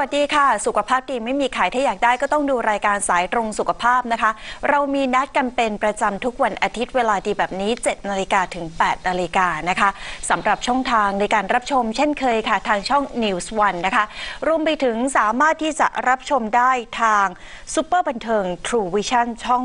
สวัสดีค่ะ สุขภาพดีไม่มีขายถ้าอยากได้ก็ต้องดูรายการสายตรงสุขภาพนะคะ เรามีนัดกันเป็นประจำทุกวันอาทิตย์เวลาดีแบบนี้ 7นาฬิกาถึง 8นาฬิกานะคะสำหรับช่องทางในการรับชม เช่นเคยค่ะ ทางช่อง News One นะคะ รวมไปถึงสามารถที่จะรับชมได้ทางซูเปอร์บันเทิง True Vision ช่อง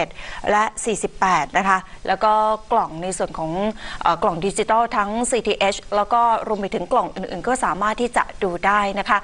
71 และ 48 นะคะ แล้วก็กล่องในส่วนของอกล่องดิจิตอลทั้ง CTH แล้วก็รวมไปถึงกล่องอื่นๆ ก็สามารถที่จะดูได้นะคะ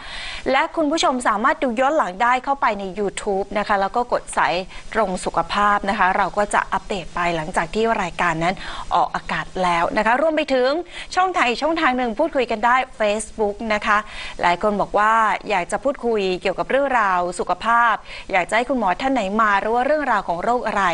และคุณผู้ชมสามารถดูย้อนหลังได้เข้าไปใน YouTube นะคะ แล้วก็กดใสายตรงสุขภาพนะคะ เราก็จะอัปเดตไปหลังจากที่รายการนั้นออกอากาศแล้วนะคะ รวมไปถึงช่องทางอีกช่องทางหนึ่งพูดคุยกันได้ Facebook นะคะ หลายคนบอกว่าอยากจะพูดคุยเกี่ยวกับเรื่องราวสุขภาพ อยากจะให้คุณหมอท่านไหนมาหรือว่าเรื่องราวของโรคอะไร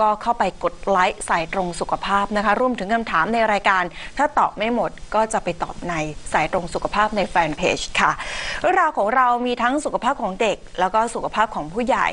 ก็เข้าไปกดไลค์ใสายตรงสุขภาพนะคะรวมถึงคำถามในรายการ ถ้าตอบไม่หมดก็จะไปตอบในสายตรงสุขภาพในแฟนเพจค่ะเรื่องราวของเรามีทั้งสุขภาพของเด็ก แล้วก็สุขภาพของผู้ใหญ่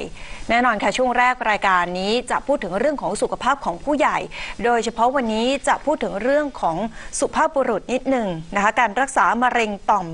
แน่นอนค่ะช่วงแรกรายการนี้จะพูดถึงเรื่องของสุขภาพของผู้ใหญ่ โดยเฉพาะวันนี้จะพูดถึงเรื่องของสุภาพบุรุษนิดหนึ่งนะคะการรักษามะเร็งต่อม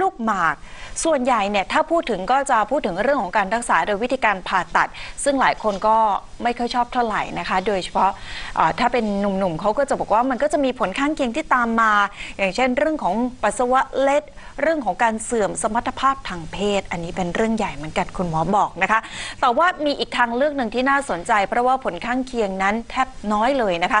ลูกหมาก ส่วนใหญ่เนี่ยถ้าพูดถึงก็จะพูดถึงเรื่องของการรักษาโดยวิธีการผ่าตัด ซึ่งหลายคนก็ ไม่ค่อยชอบเท่าไหร่นะคะ โดยเฉพาะเอ่อถ้าเป็นหนุ่มๆเขาก็จะบอกว่ามันก็จะมีผลข้างเคียงที่ตามมา อย่างเช่น เรื่องของปัสสาวะเล็ด เรื่องของการเสื่อมสมรรถภาพทางเพศ อันนี้เป็นเรื่องใหญ่เหมือนกันคุณหมอบอกนะคะ แต่ว่ามีอีกทางเลือกหนึ่งที่น่าสนใจ เพราะว่าผลข้างเคียงนั้นแทบน้อยเลยนะคะ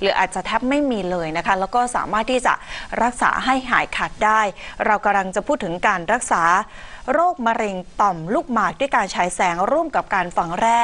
หรืออาจจะแทบไม่มีเลยนะคะ แล้วก็สามารถที่จะรักษาให้หายขาดได้ เรากำลังจะพูดถึงการรักษา โรคมะเร็งต่อมลูกหมากด้วยการฉายแสงร่วมกับการฝังแร่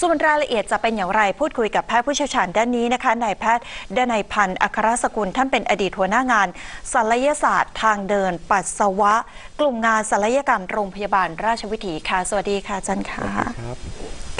ส่วนรายละเอียดจะเป็นอย่างไรพูดคุยกับแพทย์ผู้เชี่ยวชาญด้านนี้นะคะนายแพทย์ดนัยพันธ์อัครสกุลท่านเป็นอดีตหัวหน้างานศัลยศาสตร์ทางเดิน ปัสสาวะ กลุ่มงานศัลยกรรมโรงพยาบาลราชวิถีค่ะ สวัสดีค่ะอาจันค่ะครับ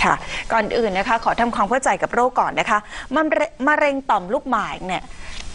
ค่ะก่อนอื่นนะคะขอทำความเข้าใจกับโรคก่อนนะคะมะเร็งมะเร็งต่อมลูกหมากเนี่ย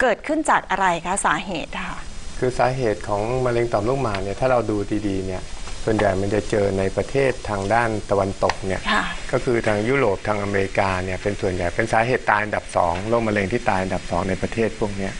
เกิดขึ้นจากอะไรคะสาเหตุค่ะคือสาเหตุของมะเร็งต่อมลูกหมากเนี่ยถ้าเราดูดีๆเนี่ย ส่วนใหญ่มันจะเจอในประเทศทางด้านตะวันตกเนี่ยค่ะก็คือทางยุโรปทางอเมริกาเนี่ยเป็นส่วนใหญ่เป็นสาเหตุตายอันดับสองโรคมะเร็งที่ตายอันดับสองในประเทศพวกเนี้ย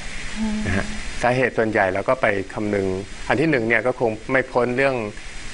นะฮะสาเหตุส่วนใหญ่เราก็ไปคำนึง อันที่หนึ่งเนี่ยก็คงไม่พ้นเรื่อง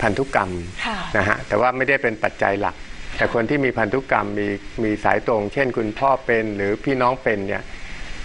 พันธุกรรมค่ะนะฮะแต่ว่าไม่ได้เป็นปัจจัยหลัก แต่คนที่มีพันธุกรรมมีมีสายตรง เช่นคุณพ่อเป็นหรือพี่น้องเป็นเนี่ย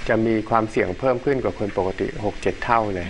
จะมีความเสี่ยงเพิ่มขึ้นกว่าคนปกติ 6-7 เท่าเลย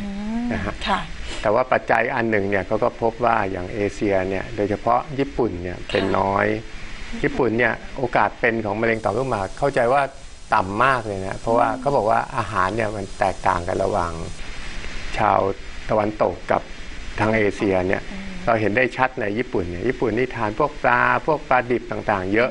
นะฮะค่ะแต่ว่าปัจจัยอันหนึ่งเนี่ยเขาก็พบว่าอย่างเอเชียเนี่ยโดยเฉพาะญี่ปุ่นเนี่ยเป็นน้อย ญี่ปุ่นเนี่ยโอกาสเป็นของมะเร็งต่อมลูกหมากเข้าใจว่าต่ำมากเลยนะเพราะว่าเขาบอกว่าอาหารเนี่ยมันแตกต่างกันระหว่างชาวตะวันตกกับทางเอเชียเนี่ยเราเห็นได้ชัดในญี่ปุ่นเนี่ยญี่ปุ่นนี่ทานพวกปลาพวกปลาดิบต่างๆ เยอะ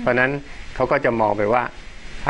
เพราะฉะนั้นเขาก็จะมองไปว่า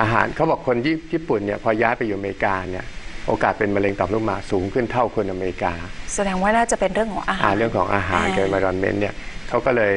อาหารเขาบอกคนญี่ญี่ปุ่นเนี่ยพอย้ายไปอยู่อเมริกาเนี่ย โอกาสเป็นมะเร็งต่อมลูกหมากสูงขึ้นเท่าคนอเมริกา แสดงว่าน่าจะเป็นเรื่องของอาหาอ่ารเรื่องของอาหารอ่าเกิดมาดอนเมนเนี่ยเขาก็เลย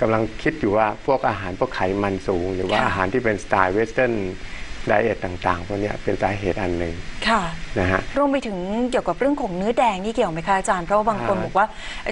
กำลังคิดอยู่ว่าพวกอาหารพวกไขมันสูง หรือว่าค่ะอาหารที่เป็นสไตล์เวสเทิร์นไดเอทต่างๆพวกเนี้ยเป็นสาเหตุอันหนึ่งค่ะนะฮะรวมไปถึงเกี่ยวกับเรื่องของเนื้อแดงนี่เกี่ยวไหมคะอาจารย์เพราะว่าบางคนอ่าบอกว่า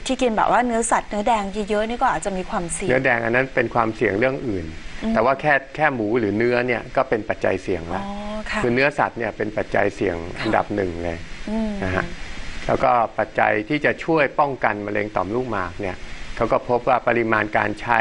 ที่กินแบบว่าเนื้อสัตว์เนื้อแดงเยอะๆนี่ก็อาจจะมีความเสี่ยเนื้งอแดงอันนั้นเป็นความเสี่ยงเรื่องอื่น แต่ว่าแค่แค่หมูหรือเนื้อเนี่ยก็เป็นปัจจัยเสี่ยงอ๋แล้วอ ค่ะคือเนื้อสัตว์เนี่ยเป็นปัจจัยเสี่ยงอันดับหนึ่งเลยอืมนะฮะแล้วก็ปัจจัยที่จะช่วยป้องกันมะเร็งต่อมลูกหมากเนี่ยเขาก็พบว่าปริมาณการใช้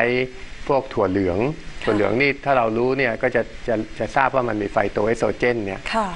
พวกถั่วเหลืองถั่วเหลืองนี่ถ้าเรารู้เนี่ยก็จะจะจะทราบว่ามันมีไฟโตเอสโตรเจนเนี่ยค่ะ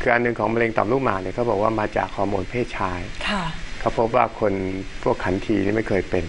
คืออันหนึ่งของมะเร็งต่อมลูกหมากเนี่ยเขาบอกว่ามาจากฮอร์โมนเพศชายค่ะเขาพบว่าคนพวกขันทีนี่ไม่เคยเป็น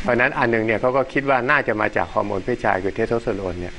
เพราะฉะนั้นอันหนึ่งเนี่ยเขาก็คิดว่าน่าจะมาจากฮอร์โมนเพศชายคือเทสโทสเตอโรนเนี่ย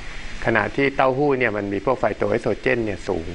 ขณะที่เต้าหู้เนี่ยมันมีพวกไฟโตเอสโตรเจนเนี่ยสูง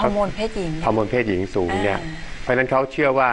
ฮอร์โมนเพศหญิงฮอร์โมนเพศหญิงสูงเนี่ยอ่าเพราะฉะนั้นเขาเชื่อว่า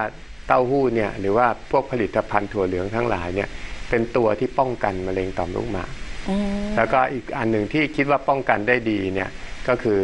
เต้าหู้เนี่ยหรือว่าพวกผลิตภัณฑ์ถั่วเหลืองทั้งหลายเนี่ยเป็นตัวที่ป้องกันมะเร็งต่อมลูกหมากอืมแล้วก็อีกอันหนึ่งที่คิดว่าป้องกันได้ดีเนี่ยก็คือ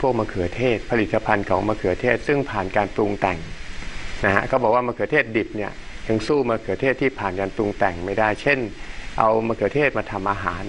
พวกมะเขือเทศ ผลิตภัณฑ์ของมะเขือเทศ ซึ่งผ่านการปรุงแต่งนะฮะเขาบอกว่ามะเขือเทศดิบเนี่ยยังสู้มะเขือเทศที่ผ่านการปรุงแต่งไม่ได้ เช่น เอามะเขือเทศมาทำอาหาร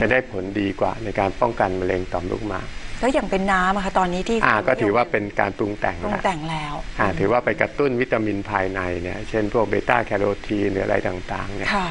จะได้ผลดีกว่าในการป้องกันมะเร็งต่อมลูกหมากแล้วอย่างเป็นน้ำอะคะตอนนี้ที่อ่าก็ถือว่าเป็นการปรุงแต่งปรุงแล้วแต่งแล้วอ่าถือว่าไปกระตุ้นวิตามินภายในเนี่ยเช่นพวกเบต้าแคโรทีนหรืออะไรต่างๆเนี่ยค่ะ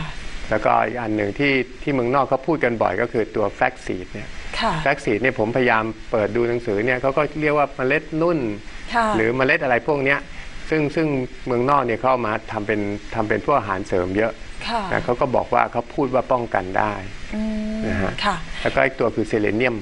แล้วก็อีกอันหนึ่งที่ที่เมืองนอกเขาพูดกันบ่อยก็คือตัวแฟกซีดเนี่ยค่ะแฟกซีดเนี่ยผมพยายามเปิดดูหนังสือเนี่ยเขาก็เรียกว่าเมล็ดนุ่นค่ะหรือเมล็ดอะไรพวกเนี้ยซซึ่งซึ่งเมืองนอกเนี่ยเขาเอามาทำเป็นทำเป็นพวกอาหารเสริมเยอะค่ะ นะเขาก็บอกว่าเขาพูดว่าป้องกันได้อืมนะฮะค่ะแล้วก็อีกตัวคือเซเลเนียม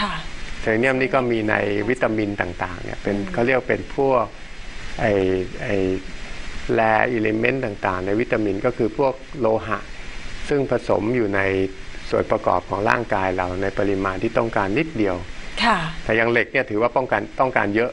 ค่ะเซเลเนียมนี่ก็มีในวิตามินต่างๆเนี่ยเป็นเขาเรียกเป็นพวกไอไอแรอิเลเมนต์ต่างๆ ในวิตามินก็คือพวกโลหะ ซึ่งผสมอยู่ในส่วนประกอบของร่างกายเราในปริมาณที่ต้องการนิดเดียวค่ะแต่อย่างเหล็กเนี่ยถือว่าป้องกันต้องการเยอะ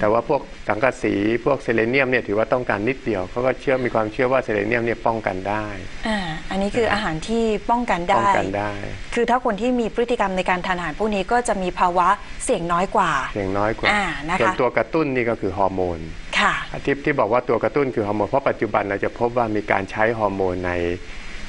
แต่ว่าพวกสังกะสีพวกเซเลเนียมเนี่ยถือว่าต้องการนิดเดียวเขาก็เชื่อมีความเชื่อว่าเซเลเนียมเนี่ยป้องกันได้อ่าอันนี้คืออาหารที่ป้องกันป้องได้กันได้ คือถ้าคนที่มีพฤติกรรมในการทานอาหารพวกนี้ก็จะมีภาวะเสี่ยงน้อยกว่าอย่างน้อยกว่าอ่านะคะส่วนตัวกระตุ้นนี่ก็คือฮอร์โมนค่ะที่ที่บอกว่าตัวกระตุ้นคือฮอร์โมนเพราะปัจจุบันเราจะพบว่ามีการใช้ฮอร์โมนใน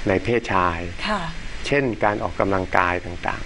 ในเพศชายค่ะเช่นการออกกำลังกายต่าง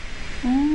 อืมๆ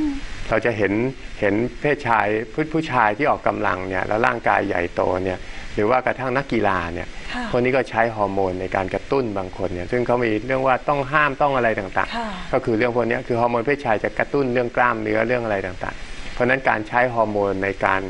เราจะเห็นเห็นเพศชายผู้ผู้ชายที่ออกกำลังเนี่ยแล้วร่างกายใหญ่โตเนี่ยหรือว่ากระทั่งนักกีฬาเนี่ยค่ะคนนี้ก็ใช้ฮอร์โมนในการกระตุ้นบางคนเนี่ยซึ่งเขามีเรื่องว่าต้องห้ามต้องอะไรต่างค่ะๆก็คือเรื่องพวกเนี้ยคือฮอร์โมนเพศชายจะกระตุ้นเรื่องกล้ามเนื้อเรื่องอะไรต่างๆ เพราะฉะนั้นการใช้ฮอร์โมนในการ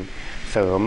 เสริม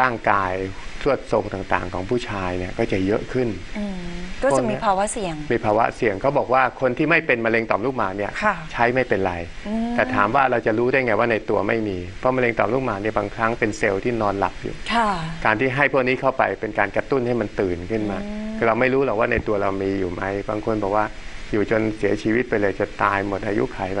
ร่างกาย ทวดทรงต่างๆ ของผู้ชายเนี่ยก็จะเยอะขึ้นอืมก็จะมีภาวะเสี่ยง มีภาวะเสี่ยงเขาบอกว่าคนที่ไม่เป็นมะเร็งต่อมลูกหมากเนี่ยค่ะใช้ไม่เป็นไรอืมแต่ถามว่าเราจะรู้ได้ไงว่าในตัวไม่มี เพราะมะเร็งต่อมลูกหมากเนี่ยบางครั้งเป็นเซลล์ที่นอนหลับอยู่ค่ะการที่ให้พวกนี้เข้าไปเป็นการกระตุ้นให้มันตื่นขึ้นมาคือเราไม่รู้หรอกว่าในตัวเรามีอยู่ไหมบางคนบอกว่าอยู่จนเสียชีวิตไปเลยจะตายหมดอายุไขไป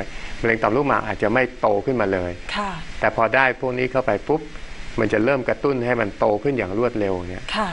มะเร็งต่อมลูกหมากอาจจะไม่โตขึ้นมาเลยค่ะแต่พอได้พวกนี้เข้าไปปุ๊บ มันจะเริ่มกระตุ้นให้มันโตขึ้นอย่างรวดเร็วเนี่ยค่ะ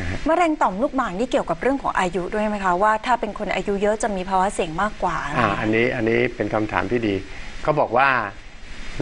นะฮะมะเร็งต่อมลูกหมากนี่เกี่ยวกับเรื่องของอายุด้วยไหมคะว่าถ้าเป็นคนอายุเยอะจะมีภาวะเสี่ยงมากกว่าอ่าอันนี้อันนี้เป็นคำถามที่ดีเขาบอกว่า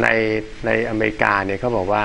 ในในอเมริกาเนี่ยเขาบอกว่า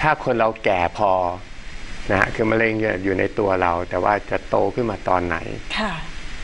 ถ้าคนเราแก่พอนะฮะคือมะเร็งเนี่ยอยู่ในตัวเรา แต่ว่าจะโตขึ้นมาตอนไหนค่ะ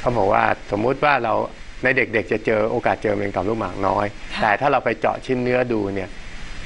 เขาบอกว่าสมมุติว่าเราในเด็กๆจะเจอโอกาสเจอมะเร็งต่อมลูกหมากน้อยค่ะแต่ถ้าเราไปเจาะชิ้นเนื้อดูเนี่ย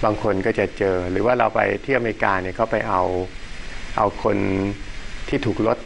บางคนก็จะเจอ หรือว่าเราไปที่อเมริกาเนี่ยเขาไปเอาเอาคนที่ถูกรถ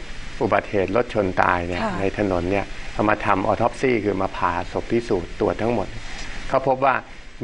อุบัติเหตุรถชนตายเนี่ยค่ะในถนนเนี่ยเอามาทำออทอปซีคือมาผ่าศพพิสูจน์ตรวจทั้งหมด เขาพบว่า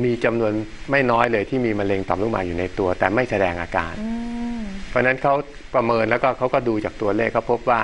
มีจำนวนไม่น้อยเลยที่มีมะเร็งต่อมลูกหมากอยู่ในตัว แต่ไม่แสดงอาการอืมเพราะฉะนั้นเขาประเมินแล้วก็เขาก็ดูจากตัวเลขเขาพบว่า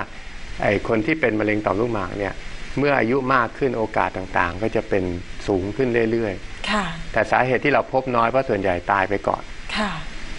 ไอ้คนที่เป็นมะเร็งต่อมลูกหมากเนี่ยเมื่ออายุมากขึ้นโอกาสต่างๆ ก็จะเป็นสูงขึ้นเรื่อยค่ะๆ แต่สาเหตุที่เราพบน้อยเพราะส่วนใหญ่ตายไปก่อนค่ะ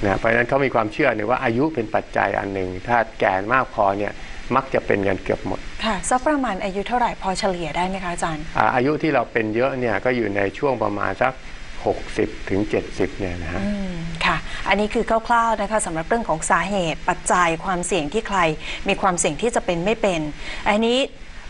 นะเพราะฉะนั้นเขามีความเชื่อหนึ่งว่าอายุเป็นปัจจัยอันหนึ่งถ้าแก่มากพอเนี่ยมักจะเป็นกันเกือบหมด ค่ะสักประมาณอายุเท่าไหร่พอเฉลี่ยได้ไหมคะอาจารย์ อาอายุที่เราเป็นเยอะเนี่ยก็อยู่ในช่วงประมาณสัก 60 ถึง 70 เนี่ยนะฮะอืมค่ะ อันนี้คือคร่าวๆนะคะสำหรับเรื่องของสาเหตุปัจจัยความเสี่ยงที่ใคร มีความเสี่ยงที่จะเป็นไม่เป็น อันนี้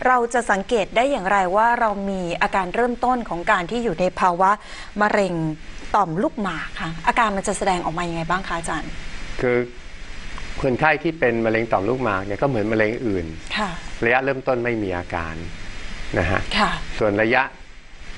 เราจะสังเกตได้อย่างไรว่าเรามีอาการเริ่มต้นของการที่อยู่ในภาวะมะเร็งต่อมลูกหมากค่ะอาการมันจะแสดงออกมายังไงบ้างคะอาจารย์ คือคนไข้ที่เป็นมะเร็งต่อมลูกหมากเนี่ยก็เหมือนมะเร็งอื่นค่ะระยะเริ่มต้นไม่มีอาการนะฮะค่ะส่วนระยะ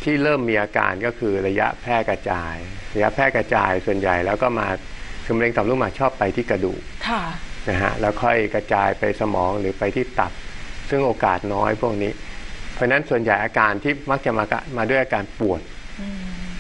ที่เริ่มมีอาการก็คือระยะแพร่กระจาย ระยะแพร่กระจายส่วนใหญ่แล้วก็มาคือมะเร็งต่อมลูกหมากชอบไปที่กระดูกค่ะนะฮะแล้วค่อยกระจายไปสมองหรือไปที่ตับ ซึ่งโอกาสน้อยพวกนี้ เพราะฉะนั้นส่วนใหญ่อาการที่มักจะมากะมาด้วยอาการปวด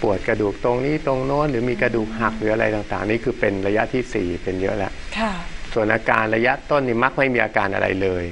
ปวดกระดูกตรงนี้ตรงโน้นหรือมีกระดูกหักหรืออะไรต่างๆ นี่คือเป็นระยะที่สี่เป็นเยอะแล้วค่ะส่วนอาการระยะต้นนี่มักไม่มีอาการอะไรเลย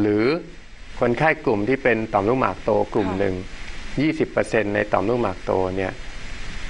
หรือคนไข้กลุ่มที่เป็นต่อมลูกหมากโตกลุ่มค่ะหนึ่ง20%ในต่อมลูกหมากโตเนี่ย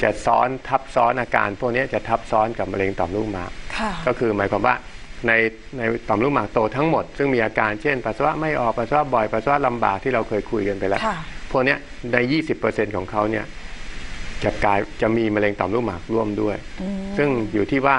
จะซ้อนทับซ้อนอาการ พวกนี้จะทับซ้อนกับมะเร็งต่อมลูกหมากค่ะก็คือหมายความว่า ในในต่อมลูกหมากโตทั้งหมด ซึ่งมีอาการเช่นปัสสาวะไม่ออกปัสสาวะบ่อยปัสสาวะลำบากที่เราเคยคุยกันไปแล้วค่ะพวกเนี้ยใน 20%ของเขาเนี่ยจะกลายจะมีมะเร็งต่อมลูกหมากร่วมด้วยอืมซึ่งอยู่ที่ว่า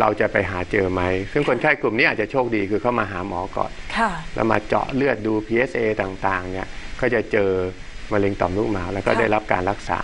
เราจะไปหาเจอไหม ซึ่งคนไข้กลุ่มนี้อาจจะโชคดีคือเข้ามาหาหมอก่อนค่ะแล้วมาเจาะเลือดดู PSA ต่างๆ เนี่ย ก็จะเจอมะเร็งต่อมลูกหมากแล้วก็ค่ะได้รับการรักษา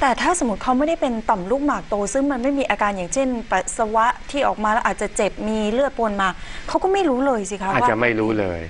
แต่ถ้าสมมติเขาไม่ได้เป็นต่อมลูกหมากโต ซึ่งมันไม่มีอาการอย่างเช่น ปัสสาวะที่ออกมาแล้วอาจจะเจ็บมีเลือดปนมา เขาก็ไม่รู้เลยสิคะอาจว่าจะไม่รู้เลย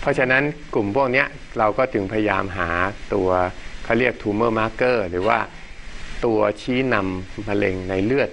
เพราะฉะนั้นกลุ่มพวกนี้เราก็ถึงพยายามหาตัวเขาเรียก tumor marker หรือว่าตัวชี้นำมะเร็งในเลือด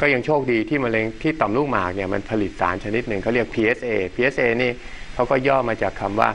ก็ยังโชคดีที่มะเร็งที่ต่อมลูกหมากเนี่ยมันผลิตสารชนิดหนึ่งเขาเรียก PSA PSA นี่เขาก็ย่อมาจากคำว่า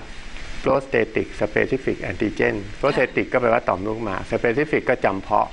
prostatic specific antigen prostatic ก็แปลว่าต่อมลูกหมาก specific ก็จำเพาะ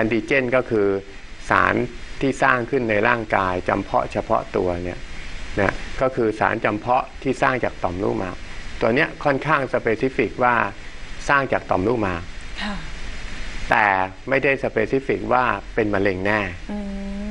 antigen ก็คือสารที่สร้างขึ้นในร่างกายจำเพาะเฉพาะตัวเนี่ยนะก็คือสารจำเพาะที่สร้างจากต่อมลูกหมาก ตัวเนี้ยค่อนข้างสเปซิฟิกว่าสร้างจากต่อมลูกหมากค่ะแต่ไม่ได้สเปซิฟิกว่าเป็นมะเร็งแน่อื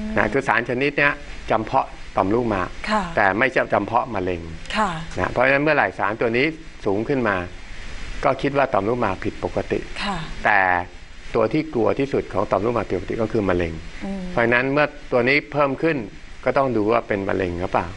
มนะคือสารชนิดเนี้ยจำเพาะต่อมลูกหมากค่ะแต่ไม่ใช่จำเพาะมะเร็งค่ะนะเพราะฉะนั้นเมื่อไหร่สารตัวนี้ สูงขึ้นมา ก็คิดว่าต่อมลูกหมากผิดปกติค่ะแต่ตัวที่กลัวที่สุดของต่อมลูกหมากผิดปกติก็คือมะเร็งอืมเพราะฉะนั้นเมื่อตัวนี้เพิ่มขึ้นก็ต้องดูว่าเป็นมะเร็งหรือเปล่า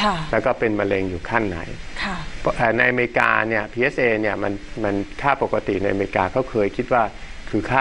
ค่ะแล้วก็เป็นมะเร็งอยู่ขั้นไหนค่ะเอ่อในอเมริกาเนี่ย PSA เนี่ยมันมันค่าปกติในอเมริกาเขาเคยคิดว่าคือค่า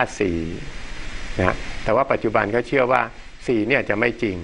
4นะฮะแต่ว่าปัจจุบันเขาเชื่อว่า4เนี่ยจะไม่จริง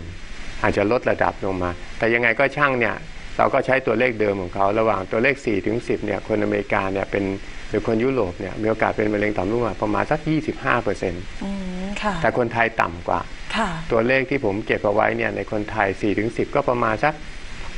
อาจจะลดระดับลงมา แต่ยังไงก็ช่างเนี่ย เราก็ใช้ตัวเลขเดิมของเขาระหว่างตัวเลข4ถึง10เนี่ยคนอเมริกาเนี่ยเป็นหรือคนยุโรปเนี่ยมีโอกาสเป็นมะเร็งต่อมลูกหมากประมาณสัก 25เปอร์เซ็นต์อืมค่ะแต่คนไทยต่ำกว่าค่ะตัวเลขที่ผมเก็บเอาไว้เนี่ยในคนไทย4ถึง10 ก็ประมาณสัก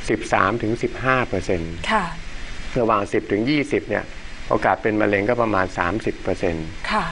13ถึง15เปอร์เซ็นต์ค่ะระหว่าง 10ถึง20เนี่ยโอกาสเป็นมะเร็งก็ประมาณ 30เปอร์เซ็นต์ค่ะ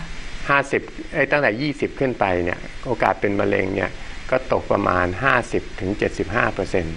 50ไอ้ยตั้งแต่ 20 ขึ้นไปเนี่ยโอกาสเป็นมะเร็งเนี่ย ก็ตกประมาณ 50ถึง75เปอร์เซ็นต์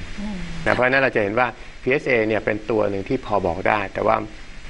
นะเพราะฉะนั้นเราจะเห็นว่า PSA เนี่ยเป็นตัวหนึ่งที่พอบอกได้ แต่ว่า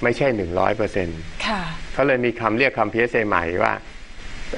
ไม่ใช่ 100เปอร์เซ็นต์ค่ะเขาเลยมีคำเรียกคำ PSA ใหม่ว่า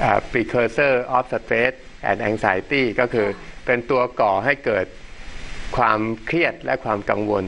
อ่า precursor of stress and anxiety ก็คือเป็นตัวก่อให้เกิดความเครียดและความกังวล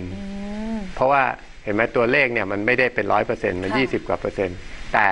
เพราะว่าเห็นไหมตัวเลขเนี่ยมันไม่ได้เป็นร้อยเปอร์เซ็นต์มันค่ะยี่สิบกว่าเปอร์เซ็นต์แต่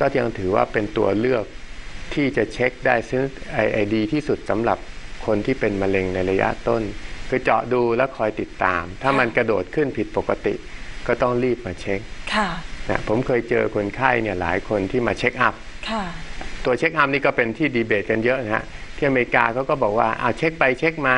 ก็ยังถือว่าเป็นตัวเลือก ที่จะเช็คได้ซึ่งไอไอดีที่สุดสำหรับคนที่เป็นมะเร็งในระยะต้น คือเจาะดูแล้วคอยติดตาม ถ้ามันกระโดดขึ้นผิดปกติ ก็ต้องรีบมาเช็คค่ะนะผมเคยเจอคนไข้เนี่ยหลายคนที่มาเช็คอัพค่ะตัวเช็คอัพนี่ก็เป็นที่ดีเบตกันเยอะนะฮะที่อเมริกาเขาก็บอกว่าเอาเช็คไปเช็คมา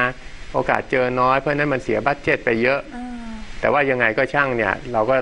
โอกาสเจอน้อยเพราะฉะนั้นมันเสียบัตเจ็ตไปเยอะ แต่ว่ายังไงก็ช่างเนี่ยเราก็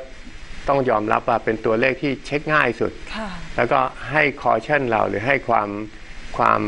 ต้องยอมรับว่าเป็นตัวเลขที่เช็คง่ายสุดค่ะ แล้วก็ให้คอชั่นเราหรือให้ความความ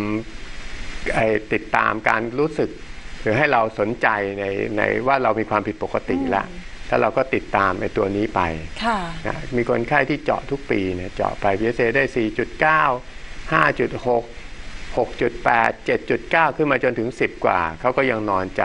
ไอ้ติดตามการรู้สึก หรือให้เราสนใจในในว่าเรามีความผิดปกติแล้วถ้าเราก็ติดตามไอ้ตัวนี้ไปค่ะนะมีคนไข้ที่เจาะทุกปีเนี่ยเจาะไป PSA ได้ 4.9 5.6 6.8 7.9 ขึ้นมาจนถึง 10 กว่า เขาก็ยังนอนใจ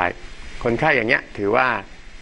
คนไข้อย่างเงี้ยถือว่า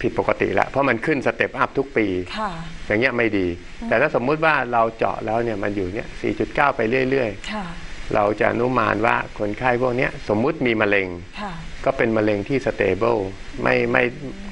ผิดปกติแล้ว เพราะมันขึ้นสเต็ปอัพทุกปีค่ะอย่างเงี้ยไม่ดี แต่ถ้าสมมุติว่าเราเจาะแล้วเนี่ยมันอยู่เนี่ย 4.9 ไปเรื่อยค่ะๆเราจะอนุมานว่าคนไข้พวกเนี้ยสมมุติมีมะเร็งค่ะก็เป็นมะเร็งที่สเตเบิลไม่ไม่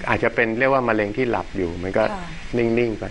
อาจจะเป็นเรียกว่ามะเร็งที่หลับอยู่ มันก็ค่ะนิ่งๆไป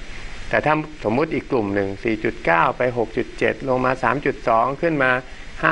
แต่ถ้าสมมุติอีกกลุ่มหนึ่ง 4.9 ไป 6.7 ลงมา 3.2 ขึ้นมา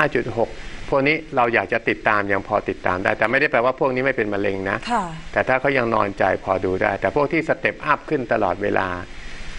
5.6พ วกนี้เราอยากจะติดตามยังพอติดตามได้ แต่ไม่ได้แปลว่าพวกนี้ไม่เป็นมะเร็งนะค่ะแต่ถ้าเขายังนอนใจพอดูได้ แต่พวกที่สเต็ปอัพขึ้นตลอดเวลา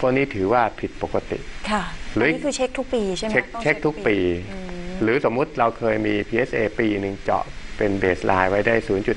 พวกนี้ถือว่าผิดปกติค่ะหรืออันนี้คือเช็คทุกปีใช่ไหมเช็คต้องเช็คทุกปีอืมหรือสมมุติเราเคยมี PSA ปีหนึ่งเจาะเป็นเบสไลน์ไว้ได้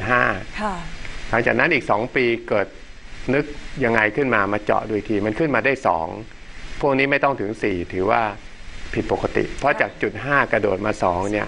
0.5ค่ะหลังจากนั้นอีก 2 ปีเกิดนึกยังไงขึ้นมามาเจาะดูอีกทีมันขึ้นมาได้ 2 พวกนี้ไม่ต้องถึง 4 ถือว่าผิดปกติ เพราะจากจุด 5 กระโดดมา 2 เนี่ย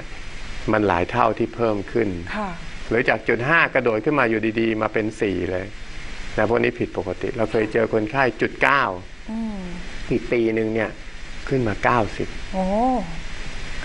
มันหลายเท่าที่เพิ่มขึ้นค่ะหรือจากจุด5กระโดดขึ้นมาอยู่ดีๆ มาเป็น4เลยนะพวกนี้ผิดปกติ เราเคยเจอคนไข้จุดอืม9อีกปีหนึ่งเนี่ยขึ้นมา90โอ้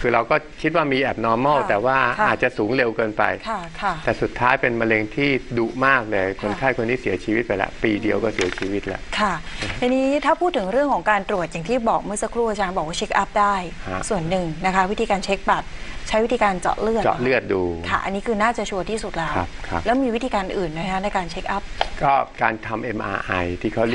คือเราก็คิดว่ามีแอบ normal ค่ะแต่ว่าค่ะอาจจะสูงเร็วเกินไปค่ะค่ะแต่สุดท้ายเป็นมะเร็งที่ดุมากเลย คนไข้คนนี้เสียชีวิตไปแล้วปีเดียวก็เสียชีวิตแล้วค่ะทีนี้ถ้าพูดถึงเรื่องของการตรวจอย่างที่บอกเมื่อสักครู่อาจารย์บอกว่าเช็คอัพได้ฮะส่วนหนึ่งนะคะ วิธีการเช็คบัตร ใช้วิธีการเจาะเลือดเจาะเลือดดูค่ะ อันนี้คือน่าจะชัวร์ที่สุดแล้วครับครับ แล้วมีวิธีการอื่นนะคะในการเช็คอัพ ก็การทำ MRI ที่เขาเ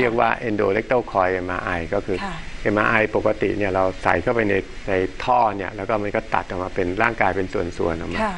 รียกว่า endorectal coil MRI ก็คือค่ะ MRI ปกติเนี่ยเราใส่เข้าไปในในท่อเนี่ยแล้วก็มันก็ตัดออกมาเป็นร่างกายเป็นส่วนๆออกมา ค่ะ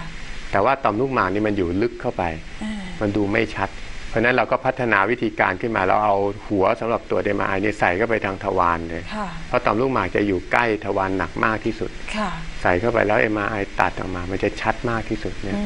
แต่ว่าต่อมลูกหมากนี่มันอยู่ลึกเข้าไป อ่า มันดูไม่ชัด เพราะฉะนั้นเราก็พัฒนาวิธีการขึ้นมาเราเอาหัวสำหรับตัว MRI เนี่ยใส่เข้าไปทางทวารเลย ค่ะ เพราะต่อมลูกหมากจะอยู่ใกล้ทวารหนักมากที่สุด ค่ะ ใส่เข้าไปแล้ว MRI ตัดออกมา มันจะชัดมากที่สุดเนี่ยอื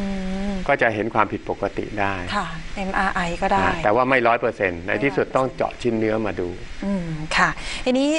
มก็จะเห็นความผิดปกติได้ค่ะ MRI ก็ได้นะแต่ว่าไม่ร้อยเปอร์เซ็นต์ในที่สุดต้องเจาะชิ้นเนื้อมาดูอืมค่ะทีนี้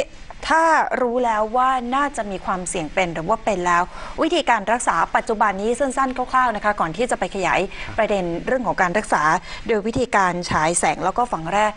ถ้ารู้แล้วว่าน่าจะมีความเสี่ยงเป็นหรือว่าเป็นแล้ว วิธีการรักษาปัจจุบันนี้สั้นๆคร่าวๆนะคะ ก่อนที่จะไปขยายประเด็นเรื่องของการรักษา โดยวิธีการฉายแสงแล้วก็ฝังแรก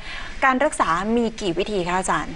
การรักษามีกี่วิธีคะอาจารย์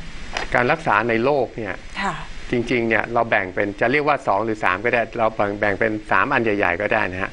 การรักษาในโลกเนี่ยค่ะ จริงๆเนี่ยเราแบ่งเป็นจะเรียกว่า 2 หรือ 3 ก็ได้ เราแบ่งแบ่งเป็น 3 อันใหญ่ ๆ ก็ได้นะฮะ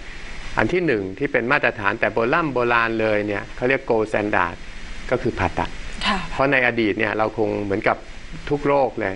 อันที่หนึ่งที่เป็นมาตรฐานแต่โบราณโบราณเลยเนี่ยเขาเรียกโกล d แ a นดาร์ดก็คือผ่าตัดค่ะเพราะในอดีตเนี่ยเราคงเหมือนกับทุกโรคเลย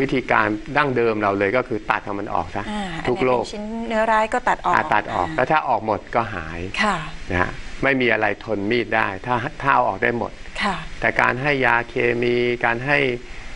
วิธีการดั้งเดิมเราเลยก็คือตัดเอามันออกซะอ่าทุกโรคอันไหนเป็นชิ้นเนื้อร้ายก็ตัดออกอ่าตัดออกแล้วถ้าออกหมดก็หายค่ะนะฮะไม่มีอะไรทนมีดได้ถ้าถ้าเอาออกได้หมดค่ะแต่การให้ยาเคมีการให้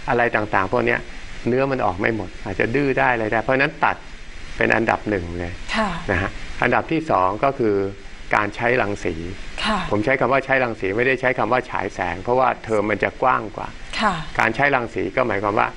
อะไรต่างๆ พวกเนี้ย เนื้อมันออกไม่หมด อาจจะดื้อได้อะไรได้ เพราะฉะนั้นตัดเป็นอันดับหนึ่งเลยค่ะนะฮะอันดับที่สองก็คือการใช้รังสีค่ะผมใช้คำว่าใช้รังสีไม่ได้ใช้คำว่าฉายแสง เพราะว่าเทอมมันจะกว้างกว่าค่ะการใช้รังสีก็หมายความว่า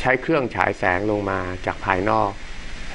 ใช้เครื่องฉายแสงลงมาจากภายนอก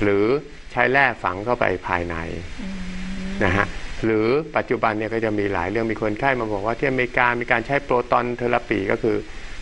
หรือใช้แร่ฝังเข้าไปภายในนะฮะหรือปัจจุบันเนี่ยก็จะมีหลายเรื่องมีคนไข้มาบอกว่าที่อเมริกามีการใช้โปรตอนเทอราปีก็คือ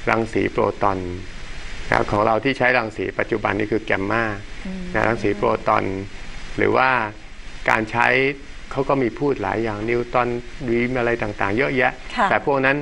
รังสีโปรตอน นะของเราที่ใช้รังสีปัจจุบันนี่คือแกมมานะรังสีโปรตอน หรือว่าการใช้เขาก็มีพูดหลายอย่างนิวตอนดีมอะไรต่างๆ เยอะแยะค่ะแต่พวกนั้น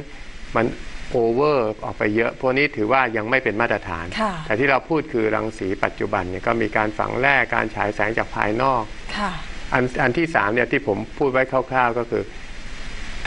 มันโอเวอร์ออกไปเยอะ พวกนี้ถือว่ายังไม่เป็นมาตรฐานค่ะแต่ที่เราพูดคือรังสีปัจจุบันเนี่ยก็มีการฝังแร่การฉายแสงจากภายนอกค่ะอันอันที่สามเนี่ยที่ผมพูดไว้คร่าว ๆก็คือ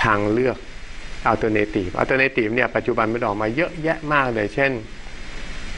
ทางเลือก alternative alternative เนี่ยปัจจุบันมันออกมาเยอะแยะมากเลย เช่น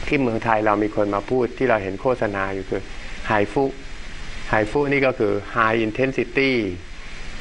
ที่เมืองไทยเรามีคนมาพูดที่เราเห็นโฆษณาอยู่คือไฮฟุไฮฟุนี่ก็คือ high intensity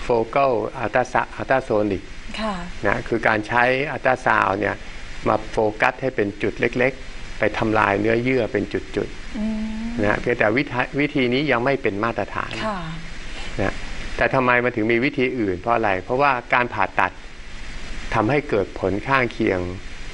focal ultrasonic ค่ะนะคือการใช้อัลตราซาวน์เนี่ยมาโฟกัสให้เป็นจุดเล็ก ๆ ไปทำลายเนื้อเยื่อเป็นจุดๆนะเพียงแต่วิธีวิธีนี้ยังไม่เป็นมาตรฐานค่ะนะแต่ทำไมมันถึงมีวิธีอื่นเพราะอะไร เพราะว่าการผ่าตัดทำให้เกิดผลข้างเคียง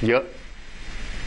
เยอะ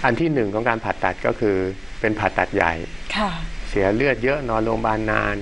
อันที่หนึ่งของการผ่าตัดก็คือเป็นผ่าตัดใหญ่ค่ะเสียเลือดเยอะนอนโรงพยาบาลนาน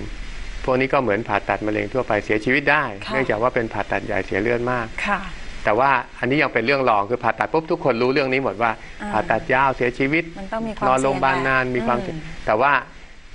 พวกนี้ก็เหมือนผ่าตัดมะเร็งทั่วไปเสียชีวิตได้ค่ะเนื่องจากว่าเป็นผ่าตัดใหญ่เสียเลือดมากค่ะแต่ว่าอันนี้ยังเป็นเรื่องรองคือผ่าตัดปุ๊บทุกคนรู้เรื่องนี้หมดว่าอ่าผ่าตัดยาวเสียชีวิตมันต้องมีความนอนโรงพยาบาลเสี่ยงนานแหละมีความอืมเสี่ยงแต่ว่า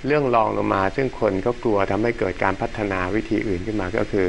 เรื่องรองลงมา ซึ่งคนก็กลัวทำให้เกิดการพัฒนาวิธีอื่นขึ้นมาก็คือ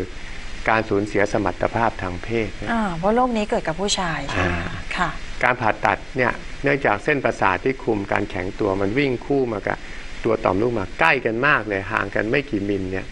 การสูญเสียสมรรถภาพทางเพศนะอ่าเพราะโรคนี้เกิดกับผู้ชายใช่ไหมอ่าค่ะการผ่าตัดเนี่ยเนื่องจากเส้นประสาทที่คุมการแข็งตัวมันวิ่งคู่มากับตัวต่อมลูกหมากใกล้กันมากเลยห่างกันไม่กี่มิลเนี่ย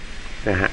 นะฮะ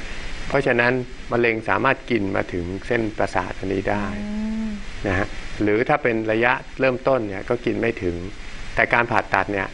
เพราะฉะนั้นมะเร็งสามารถกินมาถึงเส้นประสาทอันนี้ได้นะฮะหรือถ้าเป็นระยะเริ่มต้นเนี่ยก็กินไม่ถึง แต่การผ่าตัดเนี่ย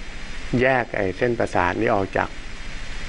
แยกไอ้เส้นประสาทนี้ออกจาก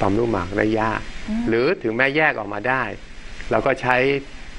ต่อมลูกหมากได้ยาก หรือถึงแม้แยกออกมาได้ เราก็ใช้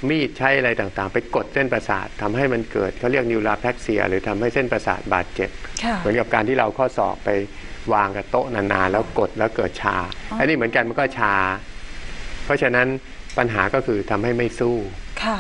มีดใช้อะไรต่างๆ ไปกดเส้นประสาททำให้มันเกิดเขาเรียกนิวราแพคเซีย หรือทำให้เส้นประสาทบาดเจ็บค่ะเหมือนกับการที่เราข้อศอกไปวางกับโต๊ะนานๆแล้วกดแล้วเกิดชา อันนี้เหมือนกันมันก็ชา เพราะฉะนั้นปัญหาก็คือทำให้ไม่สู้ค่ะ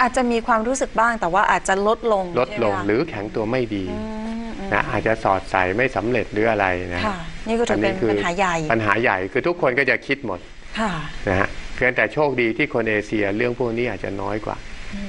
อาจจะมีความรู้สึกบ้างแต่ว่าอาจจะลดลงลดลงใช่ไมคะหรือแข็งตัวไม่ดีมอืมนะอาจจะสอดใส่ไม่สำเร็จหรืออะไรนะค่ะนี่ก็ถือเป็นคืปัญหาใหญ่ปัญหาใหญ่คือทุกคนก็จะคิดหมดค่ะนะฮะ เพียงแต่โชคดีที่คนเอเชียเรื่องพวกนี้อาจจะน้อยกว่า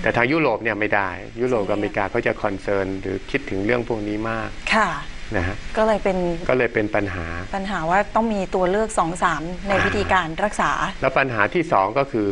แต่ทางยุโรปเนี่ยไม่ได้ ยุโรปกับอเมริกาเขาจะคอนเซิร์นหรือคิดถึงเรื่องพวกนี้มากค่ะนะฮะก็เลยเป็นก็เลยเป็นปัญหา ปัญหาว่าต้องมีตัวเลือกสองสามในวิธีการรักษา แล้วปัญหาที่สองก็คือ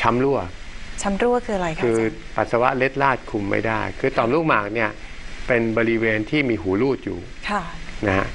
ช้ำรั่วช้ำรั่วคืออะไรคะคืออาจารย์ปัสสาวะเล็ดลาดคุมไม่ได้ คือต่อมลูกหมากเนี่ยเป็นบริเวณที่มีหูรูดอยู่ค่ะนะฮะ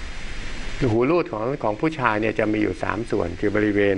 หูรูดของของผู้ชายเนี่ยจะมีอยู่ 3 ส่วน คือบริเวณ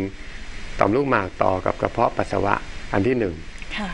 ต่อมลูกหมากต่อกับกระเพาะปัสสาวะอันที่หนึ่งค่ะ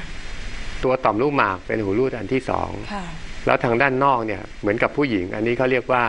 ตัวต่อมลูกหมากเป็นหูรูดอันที่สองค่ะแล้วทางด้านนอกเนี่ยเหมือนกับผู้หญิง อันนี้เขาเรียกว่า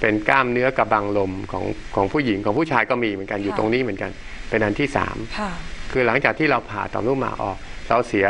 เป็นกล้ามเนื้อกระบังลมของของผู้หญิงของผู้ชายก็มีเหมือนกันอยู่ค่ะตรงนี้เหมือนกัน เป็นอันที่สามค่ะคือหลังจากที่เราผ่าต่อมลูกหมากออก เราเสีย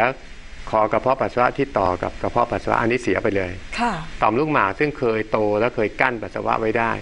คอกระเพาะปัสสาวะที่ต่อกับกระเพาะปัสสาวะอันนี้เสียไปเลยค่ะต่อมลูกหมากซึ่งเคยโตและเคยกั้นปัสสาวะไว้ได้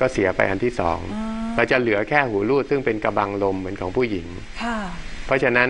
ก็เสียไปอันที่สองอ๋อ เราจะเหลือแค่หูรูดซึ่งเป็นกระบังลมเหมือนของผู้หญิงค่ะเพราะฉะนั้น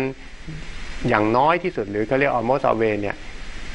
อย่างน้อยที่สุดหรือเขาเรียกออโมซอเวนเนี่ย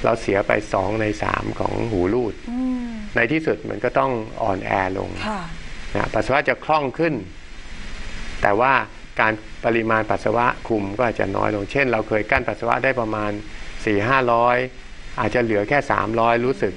เราเสียไปสองในสามของหูรูดอืมในที่สุดมันก็ต้องอ่อนแอลงค่ะนะปัสสาวะจะคล่องขึ้น แต่ว่าการปริมาณปัสสาวะคุมก็อาจจะน้อยลง เช่น เราเคยกั้นปัสสาวะได้ประมาณ4 5 0 0อาจจะเหลือแค่ 300 รู้สึก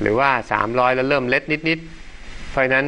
หรือว่า 300 แล้วเริ่มเล็ดนิด ๆ เพราะฉะนั้น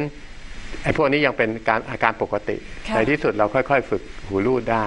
ไอ้พวกนี้ยังเป็นการอาการปกติค่ะในที่สุดเราค่อยๆ ฝึกหูรูดได้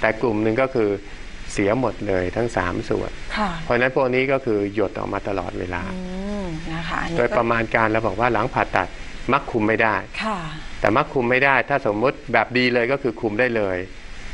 แต่กลุ่มหนึ่งก็คือเสียหมดเลยทั้ง3ส่วนค่ะเพราะฉะนั้นพวกนี้ก็คือหยดออกมาตลอดเวลาอืมนะคะอันนี้โดยประมาณการเราบอกว่าหลังผ่าตัดมักคุมไม่ได้ค่ะแต่มักคุมไม่ได้ถ้าสมมุติแบบดีเลยก็คือคุมได้เลย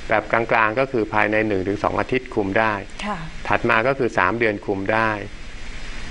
แบบกลางๆก็คือภายใน 1-2 อาทิตย์คุมได้ค่ะถัดมาก็คือ 3 เดือนคุมได้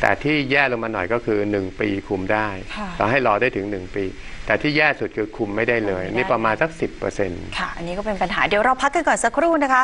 แต่ที่แย่ลงมาหน่อยก็คือ 1 ปีคุมได้ค่ะเราให้รอได้ถึง 1 ปี แต่ที่แย่สุดคือคุมไม่ได้เลยคุมไม่ได้นี่ประมาณสัก 10%ค่ะ อันนี้ก็เป็นปัญหาเดี๋ยวเราพักกันก่อนสักครู่นะคะ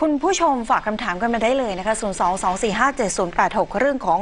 คุณผู้ชมฝากคำถามกันมาได้เลยนะคะ 0 2 2 4 5 7 0 8 6 เรื่องของ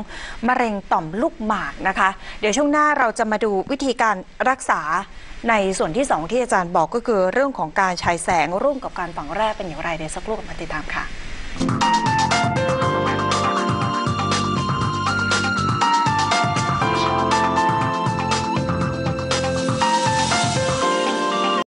มะเร็งต่อมลูกหมากนะคะ เดี๋ยวช่วงหน้าเราจะมาดูวิธีการรักษาในส่วนที่ 2 ที่อาจารย์บอกก็คือเรื่องของการฉายแสงร่วมกับการฝังแร่เป็นอย่างไรเดี๋ยวสักครู่กลับมาติดตามค่ะ